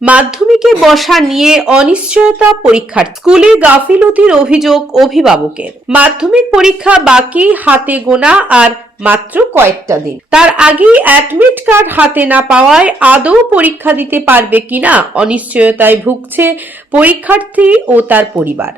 মাধ্যমিকে বসা নিয়ে অনিশ্চয়তা পরীক্ষার স্কুলে গাফিলতির অভিযোগ অভিভাবকের। মাধ্যমিক পরীক্ষা বাকি হাতে গোনা আর মাত্র কয়েকটা দিন। তার আগেই অ্যাডমিট কার্ড হাতে না পাওয়ায় আদৌ পরীক্ষা দিতে পারবে কিনা অনিশ্চয়তায় ভুগছে পরীক্ষার্থী ও তার পরিবার।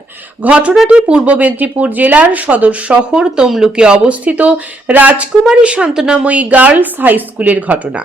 ঘটনাটি পূর্ব মেদিনীপুর জেলার সদর শহর তমলুকে অবস্থিত রাজকুমারী শান্তনাময়ী গার্লস হাই স্কুলের ঘটনা।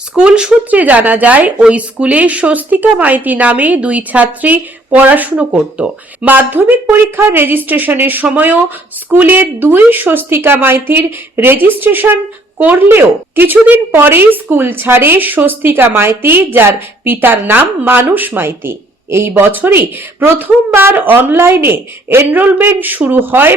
স্কুল সূত্রে জানা যায়, ওই স্কুলে স্বস্তিকা মাইতি নামে দুই ছাত্রী পড়াশুনো করত। মাধ্যমিক পরীক্ষার রেজিস্ট্রেশনের সময়ও স্কুলে দুই স্বস্তিকা মাইতির রেজিস্ট্রেশন করলেও কিছুদিন পরেই স্কুল ছাড়ে স্বস্তিকা মাইতি, যার পিতার নাম মানুষ মাইতি। এই বছরই প্রথমবার অনলাইনে এনরোলমেন্ট শুরু হয়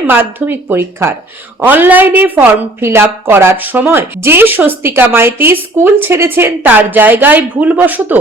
মাধ্যমিক পরীক্ষার। অনলাইনে ফর্ম ফিল আপ করার সময় যে স্বস্তিকা মাইতি স্কুল ছেড়েছেন তার জায়গায় ভুলবশত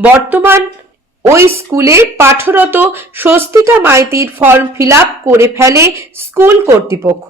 বর্তমান ওই স্কুলে পাঠরত স্বস্তিকা মাইতির ফর্ম ফিল করে ফেলে স্কুল কর্তৃপক্ষ।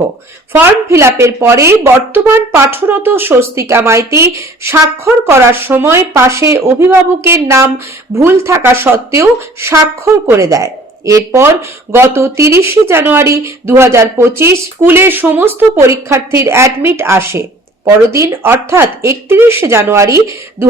ফর্ম ফিল পরে বর্তমান পাঠরত স্বস্তিকা মাইতি স্বাক্ষর করার সময় পাশে অভিভাবকের নাম ভুল থাকা সত্ত্বেও স্বাক্ষর করে দেয়। এরপর গত তিরিশে জানুয়ারি দু হাজার পঁচিশ স্কুলের সমস্ত পরীক্ষার্থীর অ্যাডমিট আসে। পরদিন, অর্থাৎ একত্রিশ জানুয়ারি দু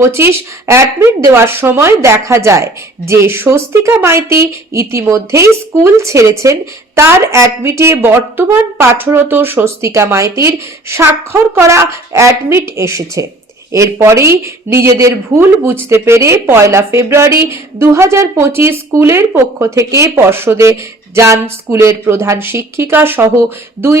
অ্যাডমিট দেওয়ার সময় দেখা যায় যে স্বস্তিকা মাইতি ইতিমধ্যেই স্কুল ছেড়েছেন। তার অ্যাডমিটে বর্তমান পাঠরত স্বস্তিকা মাইতির স্বাক্ষর করা অ্যাডমিট এসেছে। এরপরেই নিজেদের ভুল বুঝতে পেরে পয়লা ফেব্রুয়ারি দু হাজার পঁচিশ স্কুলের পক্ষ থেকে পর্ষদে যান স্কুলের প্রধান শিক্ষিকা সহ দুই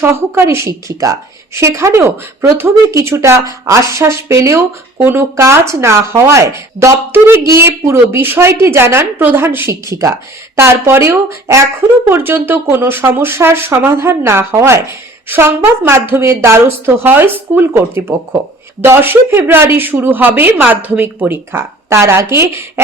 সহকারী শিক্ষিকা। সেখানেও প্রথমে কিছুটা আশ্বাস পেলেও কোনো কাজ না হওয়ায় দপ্তরে গিয়ে পুরো বিষয়টি জানান প্রধান শিক্ষিকা। তারপরেও এখনও পর্যন্ত কোনো সমস্যার সমাধান না হওয়ায় সংবাদ মাধ্যমের দ্বারস্থ হয় স্কুল কর্তৃপক্ষ। দশই ফেব্রুয়ারি শুরু হবে মাধ্যমিক পরীক্ষা। তার আগে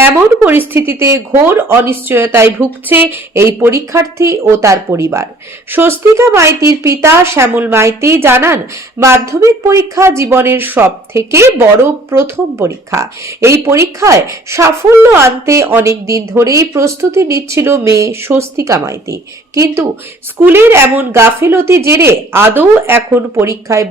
এমন পরিস্থিতিতে ঘোর অনিশ্চয়তায় ভুগছে এই পরীক্ষার্থী ও তার পরিবার। স্বস্তিকা মাইতির পিতা শ্যামল মাইতি জানান, মাধ্যমিক পরীক্ষা জীবনের সব থেকে বড় প্রথম পরীক্ষা। এই পরীক্ষায় সাফল্য আনতে অনেক দিন ধরেই প্রস্তুতি নিচ্ছিল মেয়ে স্বস্তিকা মাইতি। কিন্তু স্কুলের এমন গাফিলতি জেরে আদৌ এখন পরীক্ষায়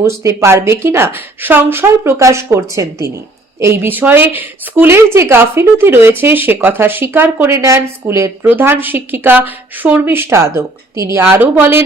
বসতে পারবে কিনা সংশয় প্রকাশ করছেন তিনি। এই বিষয়ে স্কুলের যে গাফিলতি রয়েছে, সে কথা স্বীকার করে নেন স্কুলের প্রধান শিক্ষিকা শর্মিষ্ঠা আদক। তিনি আরও বলেন,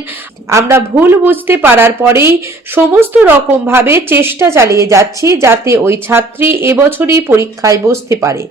আমরা ভুল বুঝতে পারার পরেই সমস্ত রকম ভাবে চেষ্টা চালিয়ে যাচ্ছি যাতে ওই ছাত্রী এবছরই পরীক্ষায় বসতে পারে।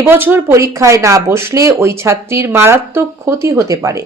এবছর পরীক্ষায় না বসলে ওই ছাত্রীর মারাত্মক ক্ষতি হতে পারে।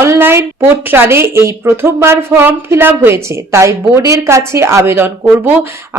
অনলাইন পোর্টালে এই প্রথমবার ফর্ম ফিল হয়েছে, তাই বোর্ডের কাছে আবেদন করব।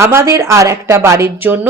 আমাদের আর একটা বাড়ির জন্য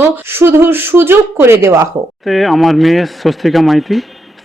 সুযোগ করে দেওয়া হোক। আমার মেয়ে স্বস্তিকা মাইতি,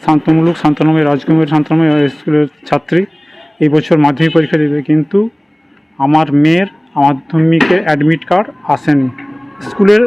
শান্তমূলক শান্তনময় রাজকুমারী শান্তনময় স্কুলের ছাত্রী। এই বছর মাধ্যমিক পরীক্ষা দেবে, কিন্তু আমার মেয়ের মাধ্যমিকে অ্যাডমিট কার্ড আসেনি। স্কুলের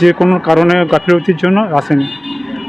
যে কোনো কারণে গাফিলতির জন্য আসেনি।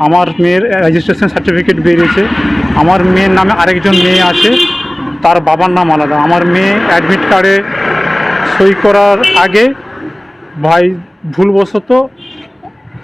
আমার মেয়ের রেজিস্ট্রেশন সার্টিফিকেট বেরিয়েছে। আমার মেয়ের নামে আরেকজন মেয়ে আছে, তার বাবার নাম আলাদা। আমার মেয়ে অ্যাডমিট কার্ডে সই করার আগে ভাই ভুলবশত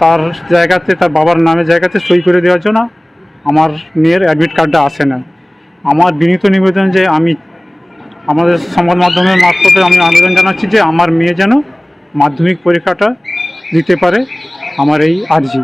তার জায়গাতে তার বাবার নামের জায়গাতে সই করে দেওয়ার জন্য আমার মেয়ের অ্যাডমিট কার্ডটা আসে না। আমার বিনীত নিবেদন যে আমি আমাদের সংবাদ মাধ্যমের মারফতে আমি আবেদন জানাচ্ছি যে আমার মেয়ে যেন মাধ্যমিক পরীক্ষাটা দিতে পারে আমার এই আর্জি।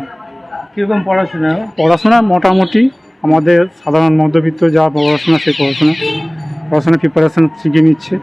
কীরকম পড়াশোনা? পড়াশোনা মোটামুটি আমাদের সাধারণ মধ্যবিত্ত যা পড়াশোনা সেই পড়াশোনা পড়াশোনা প্রিপারেশন শিখে নিচ্ছে।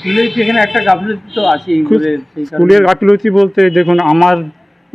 স্কুলে কি একটা গাফিলতি তো আছে স্কুলের গাফিলতি বলতে দেখুন আমার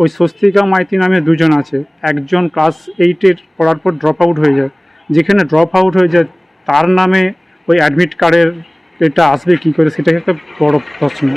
ওই স্বস্তিকা মাইতি নামে দুজন আছে। একজন ক্লাস এইটের পড়ার পর ড্রপ আউট হয়ে যায়। যেখানে ড্রপ আউট হয়ে যায় তার নামে ওই অ্যাডমিট কার্ডের এটা আসবে কী করে সেটা একটা বড় প্রশ্ন।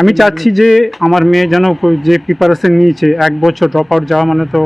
আমি চাচ্ছি? যে আমার মেয়ে যেন যে প্রিপারেশন নিয়েছে এক বছর ড্রপ আউট যাওয়া মানে তো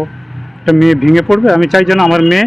একটা মেয়ে ভেঙে পড়বে। আমি চাই যেন আমার মেয়ে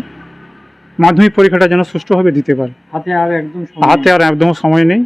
মাধ্যমিক পরীক্ষাটা যেন সুষ্ঠুভাবে দিতে পারে। হাতে আর একদম সময় হাতে আর একদম সময় নেই।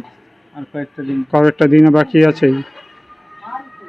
আর কয়েকটা দিন। কয়েকটা দিন বাকি আছে।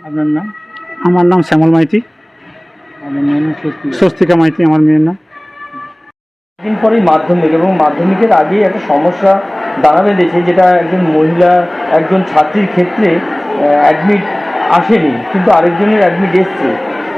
আপনার নাম? আমার নাম শ্যামল মাইতি। স্বস্তিকা। মাইতি আমার মেয়ের নাম। দিন পরেই মাধ্যমিক এবং মাধ্যমিকের আগেই একটা সমস্যা দাঁড়াবে বেঁধেছে যেটা একজন মহিলা একজন ছাত্রীর ক্ষেত্রে অ্যাডমিট আসেনি কিন্তু আরেকজনের অ্যাডমিট এসছে।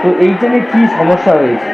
তো এইখানে কী সমস্যা হয়েছে?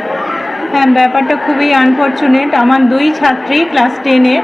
হ্যাঁ ব্যাপারটা খুবই আনফর্চুনেট আমার দুই ছাত্রী ক্লাস টেনের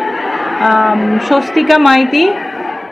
স্বস্তিকা মাইতি।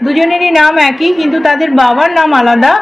দুজনেরই নাম একই, কিন্তু তাদের বাবার নাম আলাদা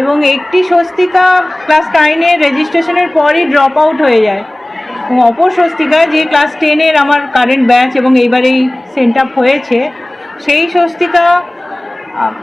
এবং একটি স্বস্তিকা ক্লাস নাইনের রেজিস্ট্রেশনের পরই ড্রপ আউট হয়ে যায়। এবং অপর স্বস্তিকা যে ক্লাস টেনের আমার কারেন্ট ব্যাচ এবং এইবারেই সেন্ট আপ হয়েছে, সেই স্বস্তিকা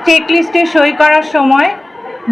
চেক লিস্টে সই করার সময়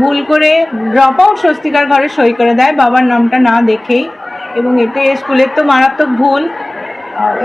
ভুল করে ড্রপ আউট স্বস্তিকার ঘরে সই করে দেয়। বাবার নামটা না দেখেই এবং এতে স্কুলের তো মারাত্মক ভুল।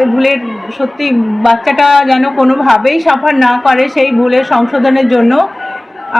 এই ভুলের সত্যি বাচ্চাটা যেন কোনোভাবেই সাফার না করে সেই ভুলের সংশোধনের জন্য।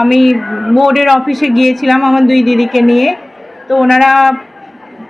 আমি বোর্ডের অফিসে গিয়েছিলাম আমার দুই দিদিকে নিয়ে। তো ওনারা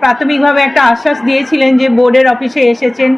প্রাথমিকভাবে একটা আশ্বাস দিয়েছিলেন যে বোর্ডের অফিসে এসেছেন।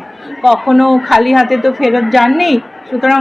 কখনো খালি হাতে তো ফেরত যাননি। সুতরাং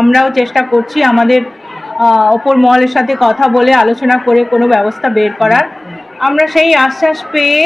আমরাও চেষ্টা করছি আমাদের ওপর মহলের সাথে কথা বলে আলোচনা করে কোনো ব্যবস্থা বের করার। আমরা সেই আশ্বাস পেয়ে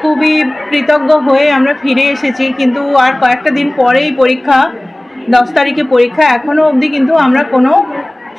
খুবই কৃতজ্ঞ হয়ে আমরা ফিরে এসেছি, কিন্তু আর কয়েকটা দিন পরেই পরীক্ষা, দশ তারিখে পরীক্ষা এখনও অবধি কিন্তু আমরা কোনো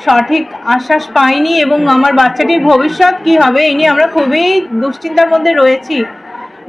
সঠিক আশ্বাস পাইনি এবং আমার বাচ্চাটির ভবিষ্যৎ কি হবে এই নিয়ে আমরা খুবই দুশ্চিন্তার মধ্যে রয়েছি।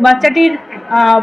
বাচ্চাটির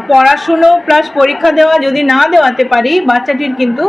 পড়াশুনো প্লাস পরীক্ষা দেওয়া যদি না দেওয়াতে পারি, বাচ্চাটির কিন্তু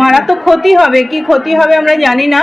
মারাত্মক ক্ষতি হবে। কি ক্ষতি হবে আমরা জানি না।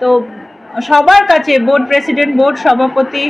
তো সবার কাছে বোর্ড প্রেসিডেন্ট, বোর্ড সভাপতি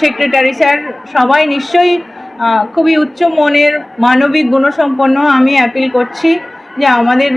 সেক্রেটারি স্যার, সবাই নিশ্চয়ই খুবই উচ্চ মনের মানবিক গুণসম্পন্ন আমি অ্যাপিল করছি যে আমাদের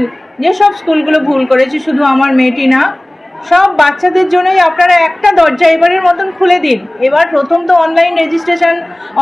যেসব স্কুলগুলো ভুল করেছে, শুধু আমার মেয়েটি না, সব বাচ্চাদের জন্যই আপনারা একটা দরজা এবারের মতন খুলে দিন। এবার প্রথম তো অনলাইন রেজিস্ট্রেশন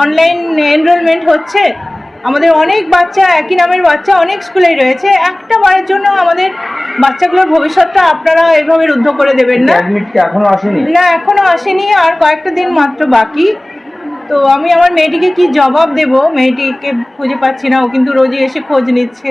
অনলাইন এনরোলমেন্ট হচ্ছে আমাদের অনেক বাচ্চা একই নামের বাচ্চা অনেক স্কুলেই রয়েছে। একটা বারের জন্য আমাদের বাচ্চাগুলোর ভবিষ্যৎটা আপনারা এভাবে রুদ্ধ করে দেবেন না। অ্যাডমিট কি এখনও আসেনি? না এখনও আসেনি আর কয়েকটা দিন মাত্র বাকি। তো আমি আমার মেয়েটিকে কি জবাব দেব? মেয়েটিকে খুঁজে পাচ্ছি না ও কিন্তু রোজই এসে খোঁজ নিচ্ছে।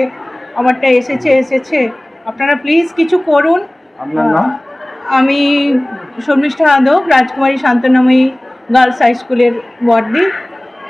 আমারটা এসেছে এসেছে। আপনারা প্লিজ কিছু করুন। আমি শর্মিষ্ঠা আদক রাজকুমারী শান্তনাময়ী গার্লস হাই স্কুলের বর্দি